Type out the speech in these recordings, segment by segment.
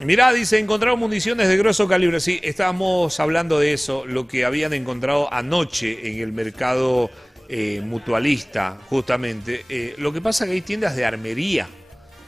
Mirá, dice, encontraron municiones de grueso calibre. Sí, estábamos hablando de eso, lo que habían encontrado anoche en el mercado eh, mutualista, justamente. Eh, lo que pasa es que hay tiendas de armería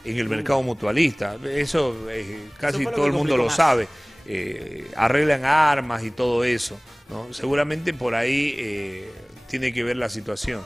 en el mercado mutualista. Eso eh, casi Eso todo el mundo lo más. sabe. Eh, arreglan armas y todo eso. ¿no? Seguramente por ahí eh, tiene que ver la situación.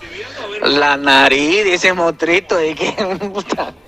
La nariz, dice Motrito, de que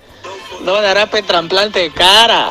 puta, no dará trasplante de cara.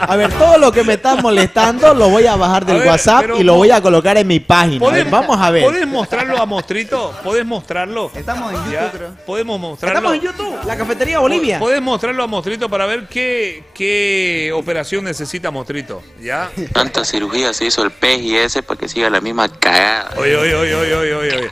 A ver, todo lo que me están molestando lo voy a bajar del A ver, WhatsApp y lo voy a colocar en mi página. A ver, ¿Podés- vamos a ver. ¿Podés mostrarlo a Mostrito? ¿Podés mostrarlo? Estamos en YouTube, Ya, creo. ¿Podemos mostrarlo? Estamos en YouTube, la cafetería Bolivia. ¿Podés mostrarlo a Mostrito para ver qué, qué operación necesita Mostrito? ¿Ya? Tanta cirugía se hizo el pez y ese para que siga la misma cagada. Oye, oye, oye, oye, oye, oye.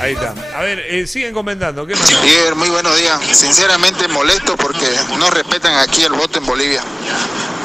Ahí está. A ver, eh, siguen comentando. ¿Qué más? Iber, muy buenos días. Sinceramente molesto porque no respetan aquí el voto en Bolivia.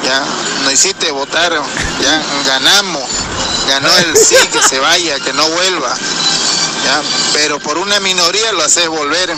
Ya, no hiciste votar, ya ganamos. Ganó el sí, que se vaya, que no vuelva. Ya, pero por una minoría lo haces volver.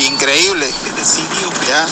Increíble. Ya,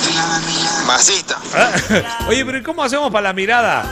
masista. Ah, Oye, pero ¿cómo hacemos para la mirada?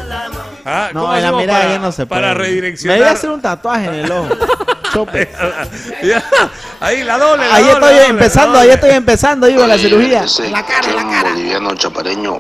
Ah, No, ¿cómo en la mirada para, ya no se puede. Para Me voy a redireccionar. hacer un tatuaje en el ojo. Ya, Ahí la doble. la Ahí doble, estoy la doble, empezando, la ahí estoy empezando, digo, la cirugía. Ese que un boliviano chapareño,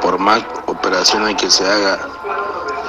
por más operaciones que se haga,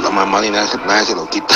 la mamá ni nada, nada se lo quita.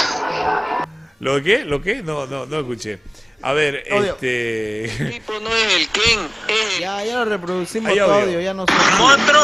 ¿Lo qué? ¿Lo qué? No, no, no escuché. A ver, Audio. este. tipo no es el Ken, es el Ya, ya lo reproducimos Hay todo, audio. audio, ya no sé. otro.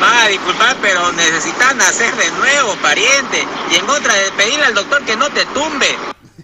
Van a disculpar, pero necesitan nacer de nuevo, pariente. Y en otra, de pedirle al doctor que no te tumbe.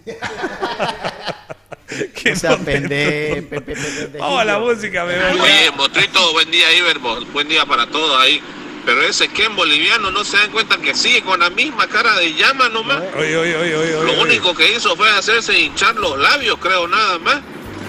que O sea, pende, pe- pe- pe- pe- Vamos a la música, me. Oye, Motrito, buen día, Iber, buen día para todos ahí. Pero ese Ken boliviano no se dan cuenta que sigue con la misma cara de llama nomás. Oye, oye, oye, oye. oye, Lo oye. único que hizo fue hacerse hinchar los labios, creo, nada más.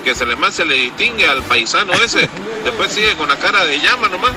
Que se le más se le distingue al paisano ese. Después sigue con la cara de llama nomás.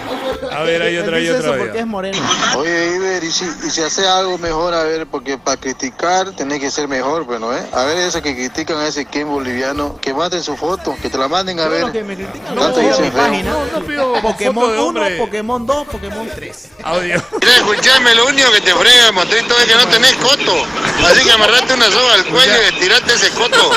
A ver, hay otra, hay otra. eso porque es moreno. Oye, Iber, y si, y si hace algo mejor, a ver, porque para criticar tenés que ser mejor, bueno, ¿eh? A ver, esos que critican a ese Ken boliviano, que manden su foto, que te la manden a ver. que me critican No, mi página. No, no pido Pokémon de 1, hombre. Pokémon 2, Pokémon 3. Audio. Mira, escuchame, lo único que te frega, Motrito, es que no tenés coto. Así que amarrate una soga al cuello y tirate ese coto.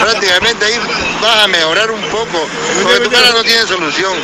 Prácticamente ahí vas a mejorar un poco. Porque tu cara no tiene solución.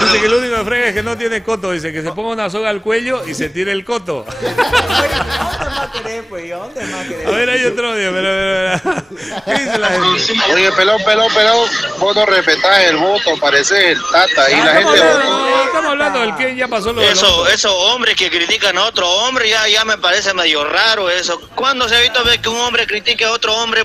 Dice que lo único que frega es que no tiene coto. Dice que se ponga una soga al cuello y se tire el coto. ¿Dónde más querés, pues? ¿Dónde más querés? A ver, hay otro audio, pero, pero, pero- ¿Qué dice la gente? Oye, pelón, pelón, pelón, vos no respetás el voto, pareces el tata y Ah, la estamos, gente votó. hablando, estamos hablando del que ya pasó lo de Eso, esos hombres que critican a otro hombre, ya, ya me parece medio raro eso. ¿Cuándo se ha visto ver que un hombre critique a otro hombre,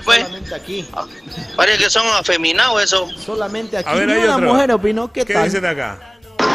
pues? Solamente aquí. Parece que son afeminados eso. Solamente aquí. A ver, Ni hay una otro. mujer opinó. ¿Qué, ¿Qué tal? dicen acá?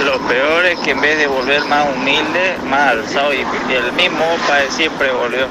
Lo peor es que en vez de volver más humilde, más alzado y, y el mismo de siempre volvió.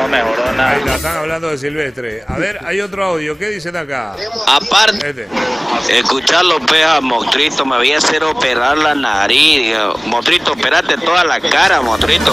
No mejoró Ahí nada. está, están hablando de Silvestre. A ver, hay otro audio. ¿Qué dicen acá? Aparte, Este. escuchar los a Motrito me voy a hacer operar la nariz. Digo, Motrito, operate toda la cara, Motrito.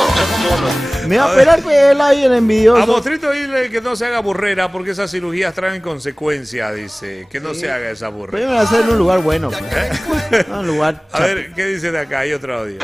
Me va a esperar que él ahí el A envidioso. Mostrito dile que no se haga burrera porque esas cirugías traen consecuencias, dice. Que no se haga esa burrera. a hacer en un lugar bueno. Pues. No, un lugar. A ver, ¿qué dice de acá? Hay otro audio.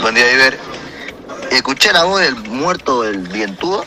Buen día, Iber. Escuché la voz del muerto del dientudo.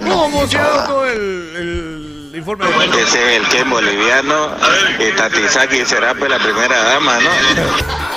¿Cómo se ha el informe de Ese es el Ken boliviano y Tatisaki será pues la primera dama, ¿no?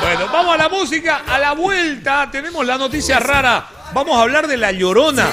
Bueno, vamos a la música. A la vuelta tenemos la noticia rara. Vamos a hablar de la llorona.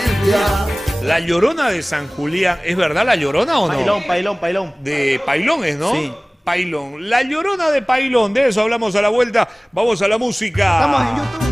La llorona de San Julián. ¿Es verdad la llorona o no? Pailón, pailón, pailón. De Pailón es, ¿no? Sí. Pailón. La llorona de Pailón. De eso hablamos a la vuelta. Vamos a la música. Estamos en YouTube.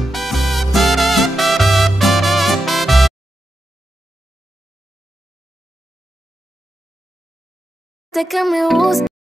Sé que me gusta.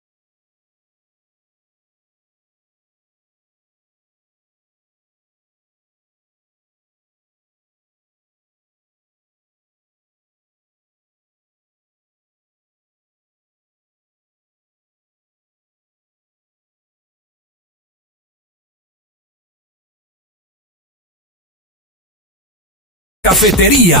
Cafetería.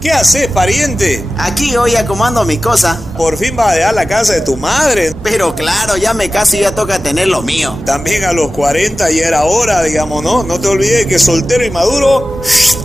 ¿Qué haces, pariente? Aquí hoy acomodando mi cosa. Por fin vas a dejar la casa de tu madre. Pero claro, ya me casi ya toca tener lo mío. También a los 40 ya era hora, digamos, ¿no? No te olvides que soltero y maduro,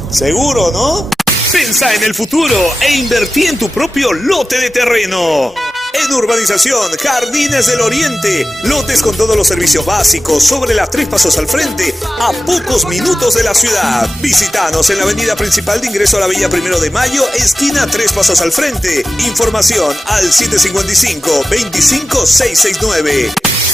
seguro, ¿no? Pensa en el futuro e invertí en tu propio lote de terreno. En Urbanización Jardines del Oriente, lotes con todos los servicios básicos sobre las tres pasos al frente, a pocos minutos de la ciudad. Visítanos en la avenida principal de ingreso a la Villa Primero de Mayo, esquina tres pasos al frente. Información al 755-25669.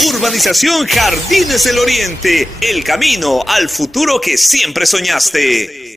Urbanización Jardines del Oriente, el camino al futuro que siempre soñaste.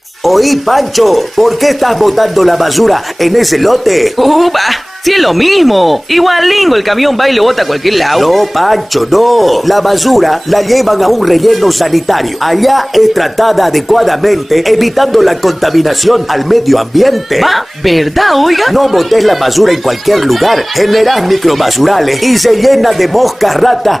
Oí, Pancho, ¿por qué estás botando la basura en ese lote? ¡Upa! Si es lo mismo. Igual lingo el camión va y lo bota a cualquier lado. No, Pancho, no. La basura la llevan a un relleno sanitario. Allá es tratada adecuadamente, evitando la contaminación al medio ambiente. ¿Va? ¿Verdad, oiga? No botes la basura en cualquier lugar. Generas microbasurales y se llena de moscas, ratas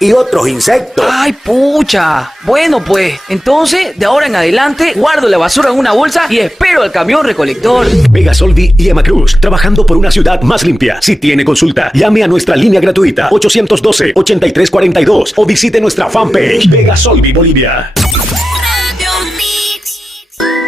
y otros insectos. Ay, pucha. Bueno, pues, entonces, de ahora en adelante, guardo la basura en una bolsa y espero al camión recolector. Vega Solvi y Emma Cruz, trabajando por una ciudad más limpia. Si tiene consulta, llame a nuestra línea gratuita 812-8342 o visite nuestra fanpage Vega Solvi Bolivia.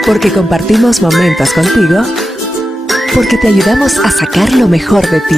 Porque compartimos momentos contigo. Porque te ayudamos a sacar lo mejor de ti.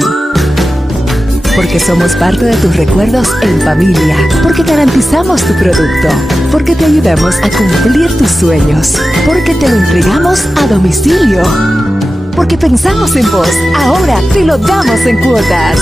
Porque somos parte de tus recuerdos en familia. Porque garantizamos tu producto. Porque te ayudamos a cumplir tus sueños. Porque te lo entregamos a domicilio. Porque pensamos en vos. Ahora te lo damos en cuotas.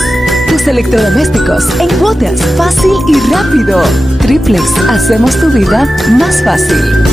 Tus electrodomésticos en cuotas, fácil y rápido. Triplex, hacemos tu vida más fácil.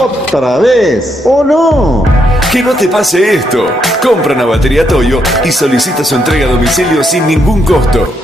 ¿Otra vez? ¿O no? Que no te pase esto. Compra una batería Toyo y solicita su entrega a domicilio sin ningún costo.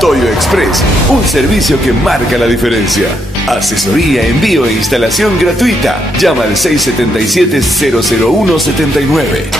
Toyo Express, un servicio que marca la diferencia. Asesoría, envío e instalación gratuita. Llama al 677-00179.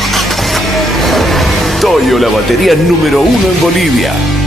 Toyo, la batería número uno en Bolivia.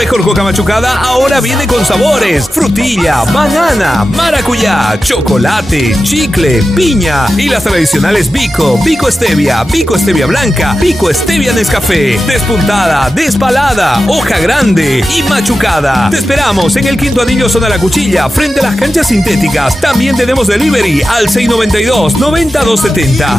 Mejor coca machucada ahora viene con sabores: frutilla, banana, maracuyá, chocolate, chicle, piña y las tradicionales Bico, Bico Stevia, Bico Stevia Blanca, Bico Stevia Nescafé, despuntada, despalada, hoja grande y machucada. Te esperamos en el quinto anillo zona la cuchilla, frente a las canchas sintéticas. También tenemos delivery al 692 9270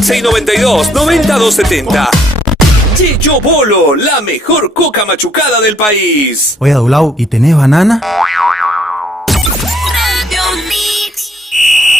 692 9270 Checho Bolo, la mejor coca machucada del país. Oye, Dulau, ¿y tenés banana?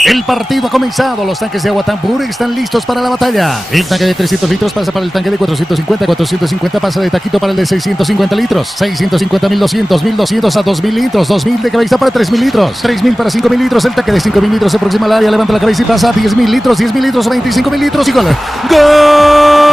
El partido ha comenzado. Los tanques de agua Tampur están listos para la batalla. El tanque de 300 litros pasa para el tanque de 450. 450 pasa de taquito para el de 650 litros. 650, 1200, 1200 a 2000 litros. 2000 de cabeza para 3000 litros. 3000 para 5000 litros. El tanque de 5000 litros se aproxima al área. Levanta la cabeza y pasa a 10000 litros. 10000 litros, 25000 litros y gol. ¡Gol!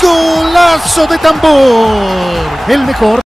¡Golazo de tambor! El mejor.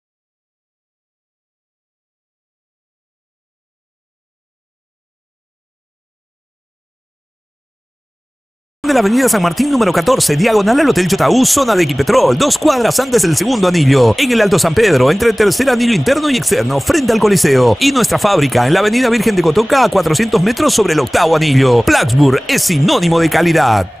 Avenida San Martín número 14, diagonal al Hotel Chotaú, zona de Equipetrol, dos cuadras antes del segundo anillo, en el Alto San Pedro, entre el tercer anillo interno y externo, frente al Coliseo, y nuestra fábrica en la avenida Virgen de Cotoca a 400 metros sobre el octavo anillo. Plaxburg es sinónimo de calidad.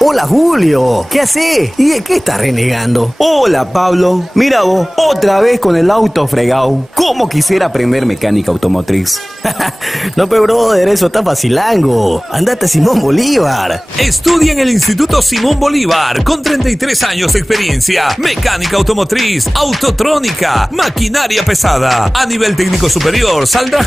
Hola Julio, ¿qué haces? ¿Y de qué estás renegando? Hola Pablo, mira vos, otra vez con el auto fregado. ¿Cómo quisiera aprender mecánica automotriz? no, pero brother, eso está facilango. Andate a Simón Bolívar. Estudia en el Instituto Simón Bolívar con 33 años de experiencia. Mecánica automotriz, autotrónica, maquinaria pesada. A nivel técnico superior, saldrás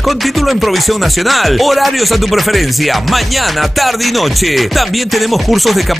con título en provisión nacional. Horarios a tu preferencia, mañana, tarde y noche. También tenemos cursos de capacitación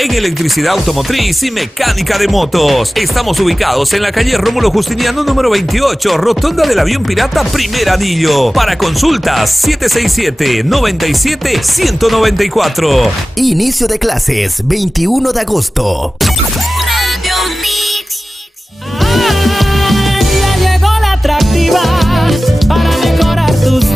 en electricidad automotriz y mecánica de motos. Estamos ubicados en la calle Rómulo Justiniano número 28, rotonda del avión pirata primer anillo. Para consultas 767-97-194. Inicio de clases 21 de agosto. Ya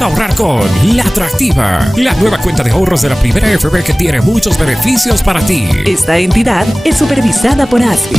Ahorrar con La Atractiva, la nueva cuenta de ahorros de la primera FB que tiene muchos beneficios para ti. Esta entidad es supervisada por ASFI.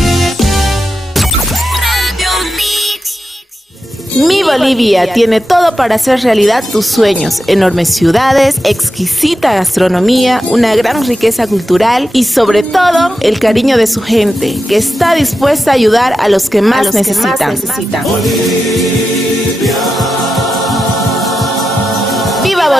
Mi Bolivia tiene todo para hacer realidad tus sueños. Enormes ciudades, exquisita gastronomía, una gran riqueza cultural y sobre todo el cariño de su gente, que está dispuesta a ayudar a los que más, los que más necesitan.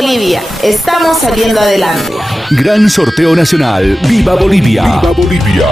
Bolivia, estamos saliendo adelante. Gran sorteo nacional. Viva Bolivia. Viva Bolivia.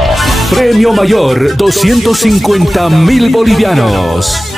Premio mayor 250 mil bolivianos.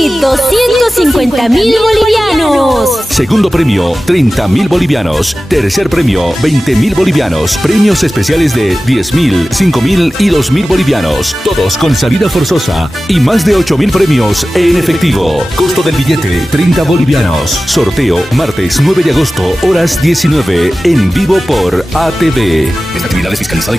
¡Sí! ¡250 mil bolivianos! Segundo premio 30 mil bolivianos. Tercer premio 20 mil bolivianos. Premios especiales de 10 mil, 5 mil y 2 mil bolivianos. Todos con salida forzosa. Y más de 8 mil premios en efectivo. Costo del billete 30 bolivianos. Sorteo martes 9 de agosto, horas 19. En vivo por ATV. Esta actividad es fiscalizada y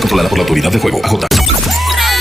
controlada por la autoridad de juego, AJ.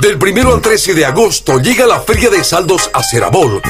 Del primero al 13 de agosto llega la Feria de Saldos a Cerabol.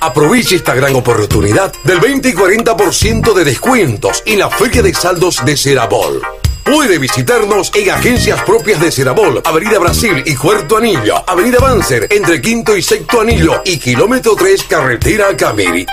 Aproveche esta gran oportunidad del 20 y 40% de descuentos en la Feria de Saldos de Cerabol. Puede visitarnos en agencias propias de Cerabol, Avenida Brasil y Cuarto Anillo, Avenida Banzer, entre Quinto y Sexto Anillo y Kilómetro 3, Carretera Camiri.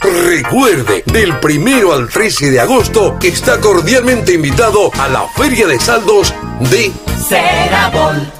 Recuerde, del primero al 13 de agosto está cordialmente invitado a la Feria de Saldos de Cerabol.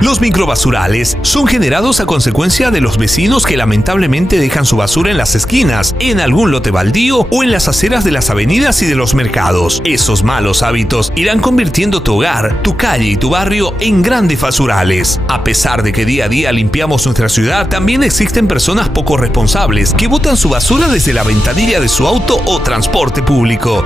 Los microbasurales son generados a consecuencia de los vecinos que lamentablemente dejan su basura en las esquinas, en algún lote baldío o en las aceras de las avenidas y de los mercados. Esos malos hábitos irán convirtiendo tu hogar, tu calle y tu barrio en grandes basurales. A pesar de que día a día limpiamos nuestra ciudad, también existen personas poco responsables que botan su basura desde la ventanilla de su auto o transporte público.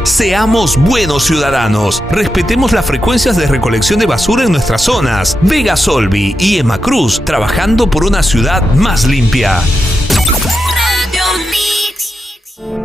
Seamos buenos ciudadanos. Respetemos las frecuencias de recolección de basura en nuestras zonas. Vega Y Emma Cruz trabajando por una ciudad más limpia.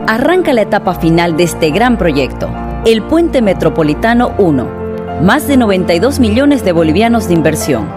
Arranca la etapa final de este gran proyecto, el Puente Metropolitano 1. Más de 92 millones de bolivianos de inversión.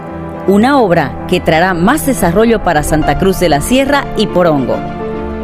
Una obra que traerá más desarrollo para Santa Cruz de la Sierra y Porongo.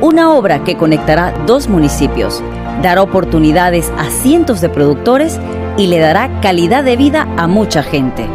Una obra que conectará dos municipios, dará oportunidades a cientos de productores y le dará calidad de vida a mucha gente.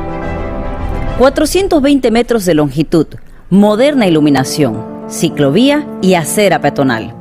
420 metros de longitud, moderna iluminación, ciclovía y acera peatonal.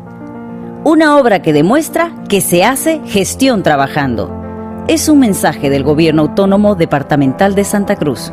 Una obra que demuestra que se hace gestión trabajando. Es un mensaje del Gobierno Autónomo Departamental de Santa Cruz.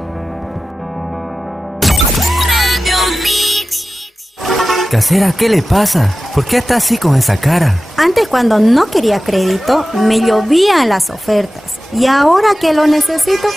Casera, ¿qué le pasa? ¿Por qué está así con esa cara? Antes cuando no quería crédito, me llovían las ofertas. Y ahora que lo necesito,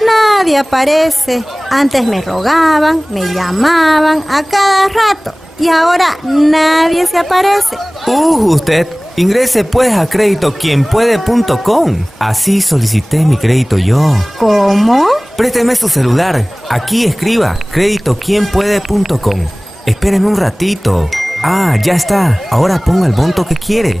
nadie aparece. Antes me rogaban, me llamaban a cada rato. Y ahora nadie se aparece. Uh, usted. Ingrese pues a créditoquienpuede.com. Así solicité mi crédito yo. ¿Cómo? Présteme su celular. Aquí escriba créditoquienpuede.com. Espérenme un ratito. Ah, ya está. Ahora ponga el monto que quiere.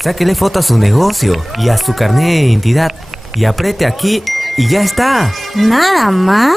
Sáquele foto a su negocio y a su carnet de identidad. Y apriete aquí y ya está. ¿Nada más?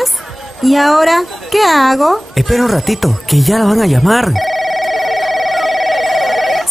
¿Y ahora qué hago? Espera un ratito, que ya la van a llamar.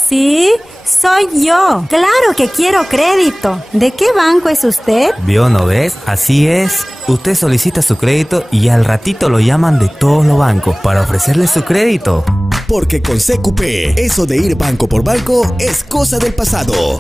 Sí, soy yo. Claro que quiero crédito. ¿De qué banco es usted? ¿Vio, no ves? Así es. Usted solicita su crédito y al ratito lo llaman de todos los bancos para ofrecerle su crédito. Porque con CQP, eso de ir banco por banco es cosa del pasado.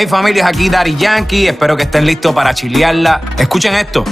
Hey familias, aquí Daddy Yankee, espero que estén listos para chilearla. Escuchen esto.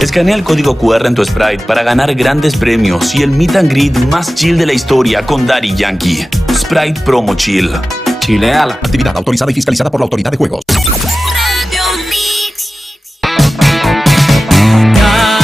Escanea el código QR en tu Sprite para ganar grandes premios y el meet and greet más chill de la historia con Daddy Yankee. Sprite Promo Chill. Chileala. Actividad autorizada y fiscalizada por la autoridad de juegos.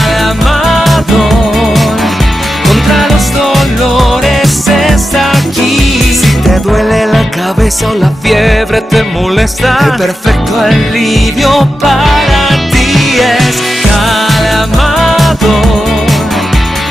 Calmado contra los dolores está aquí. Si te duele la cabeza o la fiebre te molesta, el perfecto alivio para ti es Calmado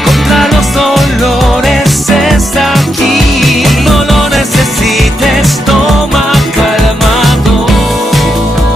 contra los dolores está aquí. No lo necesites, toma Calmado.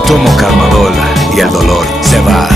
Tomo Calmadol y el dolor se va.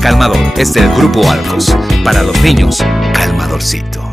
Calmador es del Grupo Arcos. Para los niños, Calmadorcito.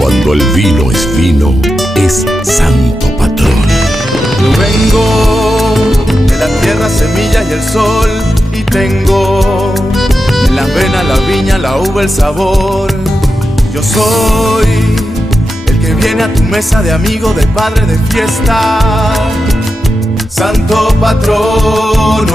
Cuando el vino es vino, es santo patrón. Yo vengo de la tierra, semilla y el sol. Y tengo en las venas la viña, la uva, el sabor. Yo soy el que viene a tu mesa de amigo, de padre, de fiesta. Santo patrono,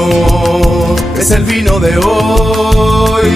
es el vino de hoy.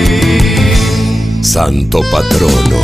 Santo patrono,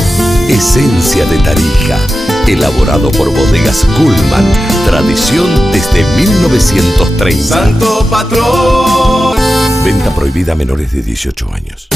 esencia de Tarija, elaborado por bodegas Gullman, tradición desde 1930. Santo patrón. Venta prohibida a menores de 18 años.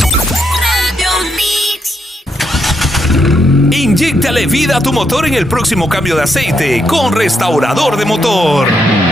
Inyectale vida a tu motor en el próximo cambio de aceite con Restaurador de Motor.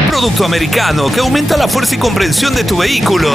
Producto americano que aumenta la fuerza y comprensión de tu vehículo.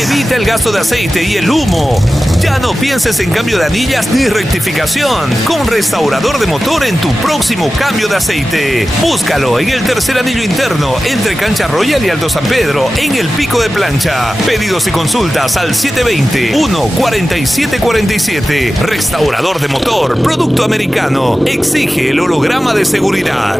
Evita el gasto de aceite y el humo. Ya no pienses en cambio de anillas ni rectificación. Con Restaurador de Motor en tu próximo cambio de aceite. Búscalo en el tercer anillo interno entre Cancha Royal y Aldo San Pedro en el pico de plancha. Pedidos y consultas al 720-14747. Restaurador de Motor. Producto americano. Exige el holograma de seguridad.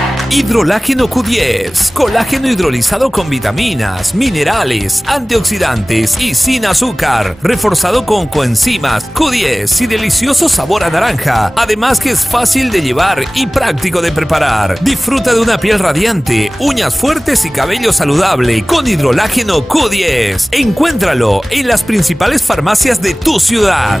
Hidrolágeno Q10, colágeno hidrolizado con vitaminas, minerales, antioxidantes y sin azúcar, reforzado con coenzimas Q10 y delicioso sabor a naranja, además que es fácil de llevar y práctico de preparar. Disfruta de una piel radiante, uñas fuertes y cabello saludable con hidrolágeno Q10. Encuéntralo en las principales farmacias de tu ciudad.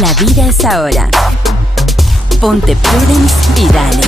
La vida es ahora. Ponte Prudence y dale.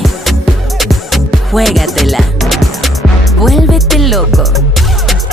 Juégatela. Vuélvete loco.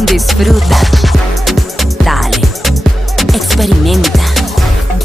Disfruta. Dale. Experimenta.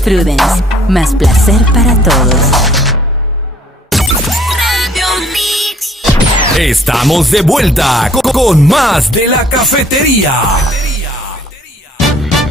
Prudence. Más placer para todos. Estamos de vuelta co- con más de la cafetería.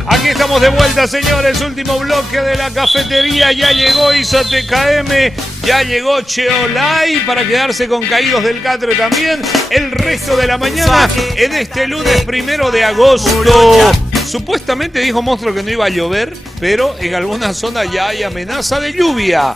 Aquí estamos de vuelta, señores. Último bloque de la cafetería. Ya llegó Isa TKM. Ya llegó Cheolai para quedarse con Caídos del Catre también. El resto de la mañana en este lunes primero de agosto. Supuestamente dijo Monstruo que no iba a llover, pero en algunas zonas ya hay amenaza de lluvia.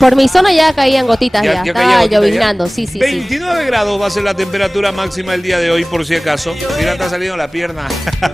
Por mi zona ya caían gotitas, ya, Ya- ya estaba gotita, lloviznando, sí, sí, sí. 29 grados va a ser la temperatura máxima el día de hoy, por si acaso. Mira, está saliendo la pierna.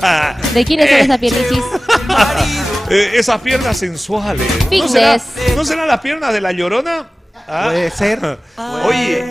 ¿De quiénes son esas piernicis? Eh, esas piernas sensuales. ¿No, Fitness. será- ¿No serán las piernas de la llorona? Ah. Puede ser. Oye,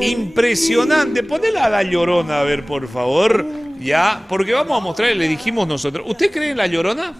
impresionante. Ponela a la llorona, a ver, por favor. Ya, porque vamos a mostrar, le dijimos nosotros. ¿Usted cree en la llorona?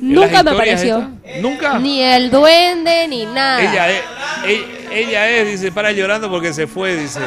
¿En las Nunca me apareció. estas? ¿Nunca? Ni el duende, ni nada. Ella es, ella, ella es, dice, para llorando porque se fue, dice.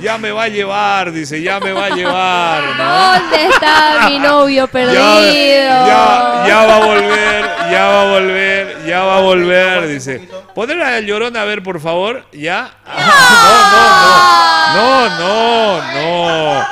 Ya me va a llevar, dice, ya me va a llevar. ¿no? ¿Dónde está mi novio perdido? Ya, ya va a volver, ya va a volver, ya va a volver, dice. Ponela la llorona a ver, por favor, ya. No, no, no, no, no, no.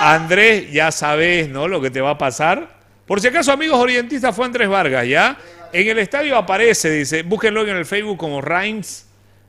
Andrés, ya sabes, ¿no? Lo que te va a pasar. Por si acaso, amigos orientistas, fue Andrés Vargas, ¿ya? En el estadio aparece, dice, búsquenlo en el Facebook como Reims.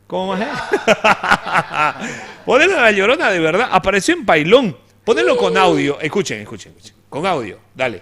¿Cómo más es? Ponela la llorona de verdad. Apareció en Pailón. Ponelo con audio. Escuchen, escuchen, escuchen. Con audio. Dale.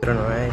Pero no eh,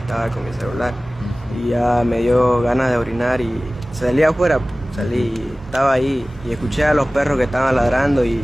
y ya me dio ganas de orinar y salí afuera, salí, estaba ahí y escuché a los perros que estaban ladrando y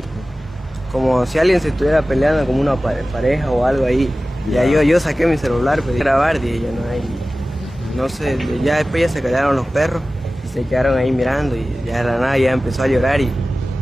como si alguien se estuviera peleando como una pare- pareja o algo ahí. Y ahí yo, yo saqué mi celular, pedí grabar, dije yo, no, y no sé, ya después ya se callaron los perros y se quedaron ahí mirando y ya de la nada ya empezó a llorar y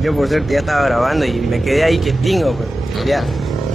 yo por suerte ya estaba grabando y me quedé ahí quietingo, pues, quería,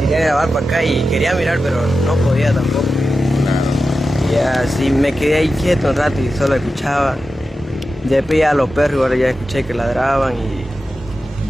quería grabar para acá y quería mirar pero no podía tampoco. Y así me quedé ahí quieto un rato y solo escuchaba. Ya veía a los perros, ahora ya escuché que ladraban y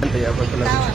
antes ya fue que lo escuché.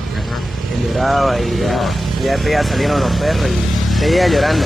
Y lloraba y ya, ya después ya salieron los perros y seguía llorando.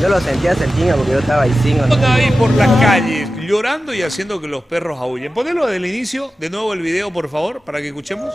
Yo lo sentía cerquinha porque yo estaba ahí sin. Estaba ahí por las calles, llorando y haciendo que los perros aúllen. Ponelo del inicio, de nuevo el video, por favor, para que escuchemos.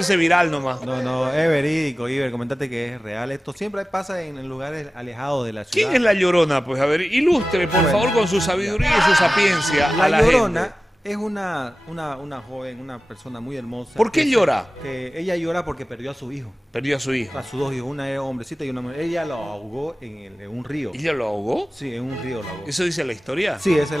Ese viral nomás. No, no, es verídico, Iber, comentate que es real. Esto siempre pasa en lugares alejados de la ciudad. ¿Quién es la llorona? Pues a ver, ilustre, por Bueno. favor, con su sabiduría y su sapiencia La, a la llorona gente. es una, una, una joven, una persona muy hermosa. ¿Por qué que- llora? Que ella llora porque perdió a su hijo. Perdió a su hijo. A sus dos hijos, una era hombrecita y una mujer. Ella lo ahogó en, el- en un río. ¿Ella lo ahogó? Sí, en un río lo ahogó. ¿Eso dice la historia? Sí, esa es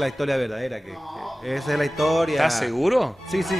la historia verdadera. Que, que- esa es la historia. ¿Estás seguro? Sí, sí.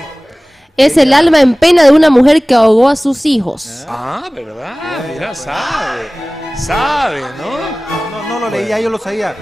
Es el alma en pena de una mujer que ahogó a sus hijos. Ah, ¿verdad? Mira, sabe. Sabe, ¿no? No, no lo leía, yo lo sabía.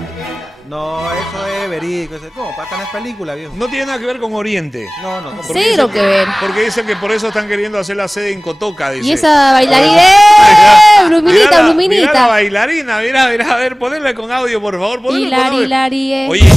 No, eso es verídico. Eso es como para las películas, viejo. No tiene nada que ver con Oriente. No, no. Cero que ver. Porque dicen que por eso están queriendo hacer la sede en Cotoca, dice. Y esa bailarina, ¡eh! Mirá Bluminita, la- mirá la Bluminita. bailarina, mirá, mirá, a ver, ponle con audio, por favor, Hilari, hilari, eh. Oye,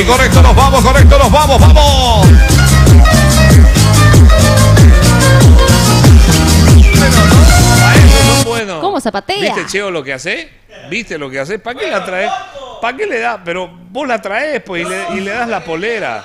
Y correcto, nos vamos, correcto, nos vamos, vamos. Bueno. ¿Cómo zapatea? ¿Viste, Cheo, lo que hace? ¿Viste lo que hace? ¿Para qué la traes? ¿Para qué le das? Pero vos la traes, pues, y le, y le das la polera.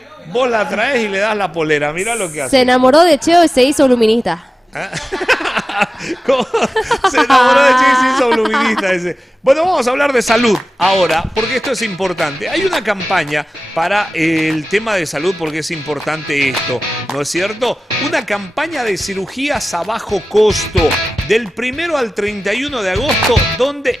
Vos la traes y le das la polera. Mira lo que hace. Se enamoró de Cheo y se hizo luminista. Se enamoró de Che y se hizo luminista ese. Bueno, vamos a hablar de salud ahora, porque esto es importante. Hay una campaña para el tema de salud, porque es importante esto, ¿no es cierto? Una campaña de cirugías a bajo costo, del primero al 31 de agosto, donde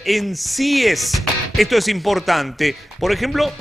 en CIES. Esto es importante. Por ejemplo,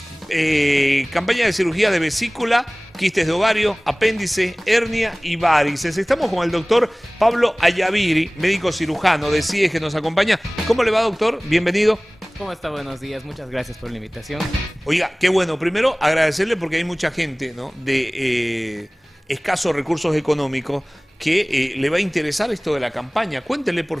eh, campaña de cirugía de vesícula, quistes de ovario, apéndice, hernia y varices. Estamos con el doctor Pablo Ayaviri, médico cirujano de CIES que nos acompaña. ¿Cómo le va, doctor? Bienvenido. ¿Cómo está? Buenos días, muchas gracias por la invitación. Oiga, qué bueno. Primero, agradecerle porque hay mucha gente ¿no? de eh, escasos recursos económicos que eh, le va a interesar esto de la campaña. Cuéntele, por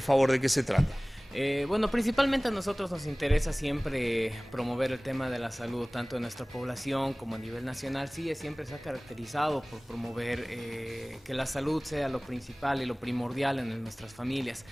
favor, de qué se trata. Eh, bueno, principalmente a nosotros nos interesa siempre promover el tema de la salud, tanto en nuestra población como a nivel nacional. Sí, siempre se ha caracterizado por promover eh, que la salud sea lo principal y lo primordial en nuestras familias.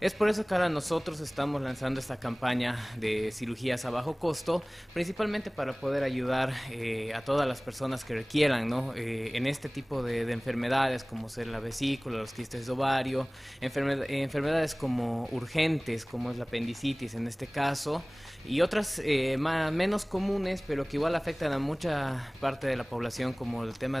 Es por eso que ahora nosotros estamos lanzando esta campaña de cirugías a bajo costo, principalmente para poder ayudar eh, a todas las personas que requieran ¿no? Eh, en este tipo de, de enfermedades, como ser la vesícula, los quistes de ovario, enfermed- enfermedades como urgentes, como es la apendicitis en este caso, y otras eh, más, menos comunes, pero que igual afectan a mucha parte de la población, como el tema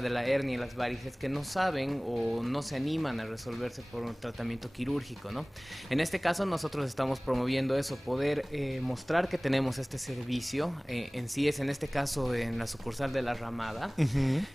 de la hernia y las varices, que no saben o no se animan a resolverse por un tratamiento quirúrgico, ¿no? En este caso nosotros estamos promoviendo eso, poder eh, mostrar que tenemos este servicio, eh, en sí es en este caso en la sucursal de la Ramada,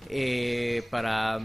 eh, para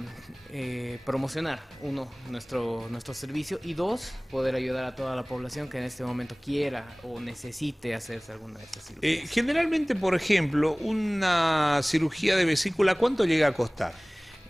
eh, promocionar, uno, nuestro, nuestro servicio y dos, poder ayudar a toda la población que en este momento quiera o necesite hacerse alguna de estas cirugías. Eh, generalmente, por ejemplo, una cirugía de vesícula, ¿cuánto llega a costar?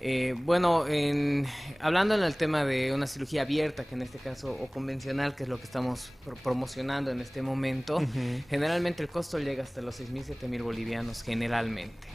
Eh, bueno, en- hablando en el tema de una cirugía abierta, que en este caso, o convencional, que es lo que estamos pro- promocionando en este momento, generalmente el costo llega hasta los 6 mil, 7 mil bolivianos, generalmente.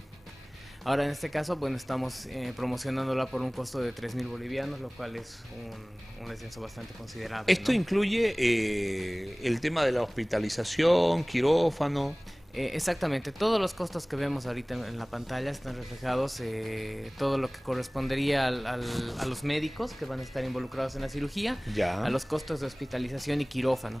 Ahora, en este caso, bueno, estamos eh, promocionándola por un costo de 3 mil bolivianos, lo cual es un, un descenso bastante considerable. Esto ¿no? incluye eh, el tema de la hospitalización, quirófano. Eh, exactamente, todos los costos que vemos ahorita en, en la pantalla están reflejados, eh, todo lo que correspondería al- al- a los médicos que van a estar involucrados en la cirugía, Ya. a los costos de hospitalización y quirófano.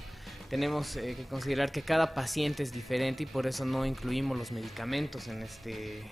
Tenemos eh, que considerar que cada paciente es diferente y por eso no incluimos los medicamentos en este,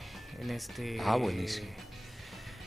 en este, Ah, buenísimo.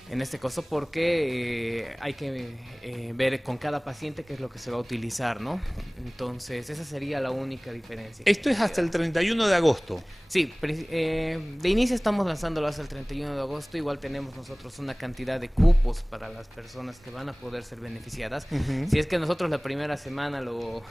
en este costo porque eh, hay que eh, ver con cada paciente qué es lo que se va a utilizar, ¿no? Entonces esa sería la única diferencia. Esto es hasta el 31 de agosto. Sí, eh, de inicio estamos lanzándolo hasta el 31 de agosto. Igual tenemos nosotros una cantidad de cupos para las personas que van a poder ser beneficiadas. Si es que nosotros la primera semana lo,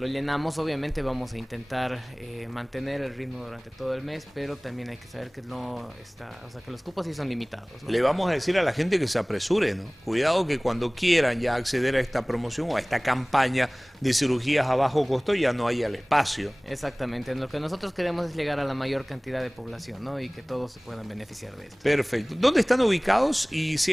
lo llenamos, obviamente vamos a intentar eh, mantener el ritmo durante todo el mes, pero también hay que saber que no está, o sea, que los cupos sí son limitados. ¿no? Le vamos a decir a la gente que se apresure, ¿no? Cuidado que cuando quieran ya acceder a esta promoción o a esta campaña de cirugías a bajo costo ya no haya el espacio. Exactamente, lo que nosotros queremos es llegar a la mayor cantidad de población, ¿no? Y que todos se puedan beneficiar de esto. Perfecto. ¿Dónde están ubicados y si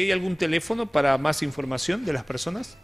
hay algún teléfono para más información de las personas?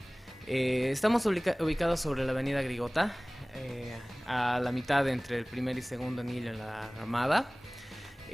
Eh, estamos ubica- ubicados sobre la avenida Grigota, eh, a la mitad entre el primer y segundo anillo en la Armada.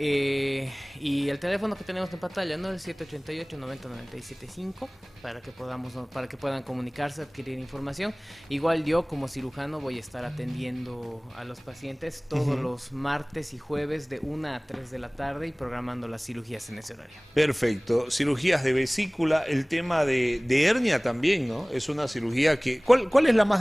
Eh, y el teléfono que tenemos en pantalla, ¿no? El 788-90-975, para que podamos, para que puedan comunicarse, adquirir información. Igual yo como cirujano voy a estar atendiendo a los pacientes todos los martes y jueves de 1 a 3 de la tarde y programando las cirugías en ese horario. Perfecto. Cirugías de vesícula, el tema de, de hernia también, ¿no? Es una cirugía que... ¿Cuál, cuál es la más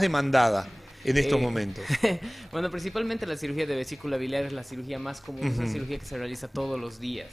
demandada en estos Eh, momentos? bueno, principalmente la cirugía de vesícula biliar es la cirugía más común, es una cirugía que se realiza todos los días.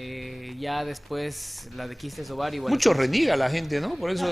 Eh, ya después la de quistes ovario. bueno, Mucho reniega la gente, ¿no? Por eso...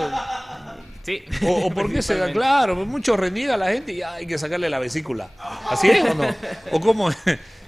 Sí. O, o por qué se da, claro, mucho reniega la gente y ya hay que sacarle la vesícula. ¿Así es o no? ¿O cómo?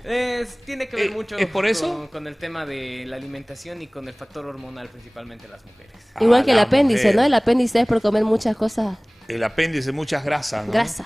Es- tiene que ver Eh, mucho ¿es por eso? Con, con el tema de la alimentación y con el factor hormonal, principalmente en las mujeres. Igual que el apéndice, mujer. ¿no? El apéndice es por comer muchas cosas. El apéndice, muchas grasas, ¿no? Grasa.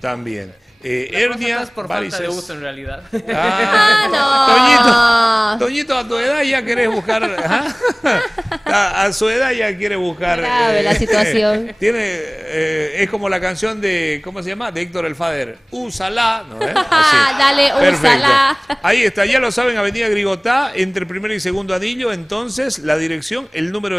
También. Eh, hernia, por falta de varices. uso en realidad. Ah, Toñito, Toñito, a tu edad ya querés buscar. ajá. A, a su edad ya quiere buscar. eh, Grave la situación. Tiene, eh, es como la canción de, ¿cómo se llama? De Héctor El Fader. Úsala. ¿no, eh? Así. Dale, Perfecto. úsala. Ahí está, ya lo saben, Avenida Grigotá, entre el primer y segundo anillo. Entonces, la dirección, el número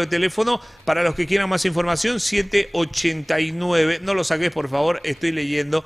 de teléfono para los que quieran más información, 789. No lo saques, por favor, estoy leyendo.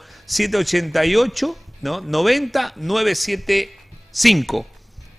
788, ¿no? 90 975.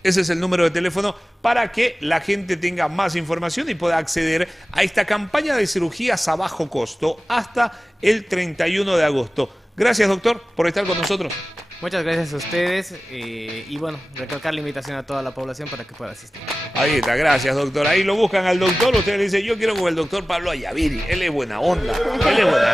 Ese es el número de teléfono para que la gente tenga más información y pueda acceder a esta campaña de cirugías a bajo costo hasta el 31 de agosto. Gracias, doctor, por estar con nosotros. Muchas gracias a ustedes eh, y bueno, recalcar la invitación a toda la población para que pueda asistir. Ahí está, gracias doctor. Ahí lo buscan al doctor, ustedes le dicen, yo quiero con el doctor Pablo Ayaviri, él es buena onda, él es buena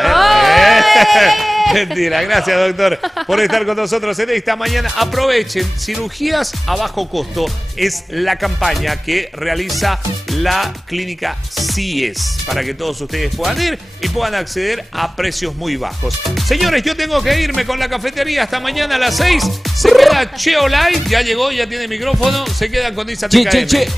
onda. Mentira, gracias doctor por estar con nosotros en esta mañana. Aprovechen, cirugías a bajo costo es la campaña que realiza la clínica CIES para que todos ustedes puedan ir y puedan acceder a precios muy bajos. Señores, yo tengo que irme con la cafetería hasta mañana a las 6. Se queda Cheo Light, ya llegó, ya tiene micrófono, se quedan con Isa Che, che, che.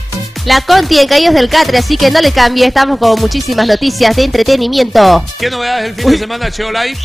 La Conti en Caídos del Catre, así que no le cambie. Estamos con muchísimas noticias de entretenimiento. ¿Qué novedades del fin de semana, Cheo Light?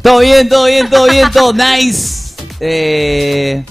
Todo bien, todo bien, todo bien, todo nice. Eh,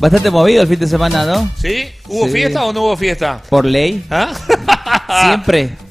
bastante movido el fin de semana, ¿no? ¿Sí? ¿Hubo Sí. fiesta o no hubo fiesta? Por ley. ¿Ah? Siempre.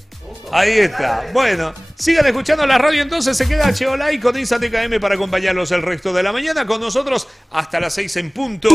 Ahí está. Bueno, sigan escuchando la radio entonces. Se queda Cheolay con Isa TKM para acompañarlos el resto de la mañana. Con nosotros hasta las 6 en punto.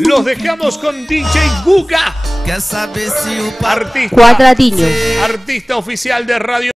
Los dejamos con DJ Buga. Artista. Cuadratiño. Artista oficial de radio.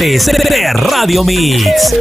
Integrantes de Radio Mix.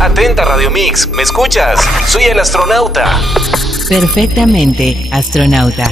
Atenta Radio Mix, ¿me escuchas? Soy el astronauta. Perfectamente, astronauta.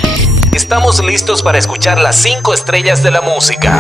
Estamos listos para escuchar las 5 estrellas de la música.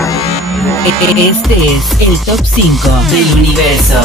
Este es el top 5 del universo.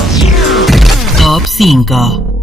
Top 5.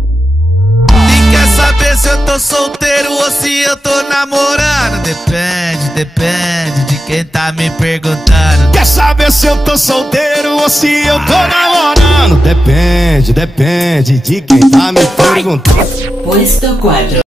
Quer saber se eu tô solteiro ou se eu tô namorando? Depende, depende de quem tá me perguntando. Quer saber se eu tô solteiro ou se eu tô namorando? Depende, depende de quem tá me perguntando. Puesto 4.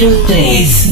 Número 3.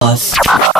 La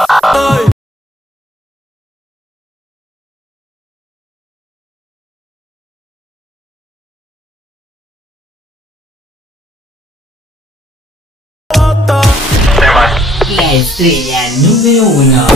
estrella número 1.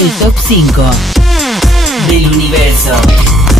El top 5 del universo.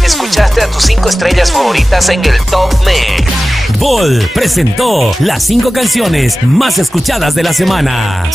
Escuchaste a tus 5 estrellas favoritas en el Top Mix. Ball presentó las cinco canciones más escuchadas de la semana.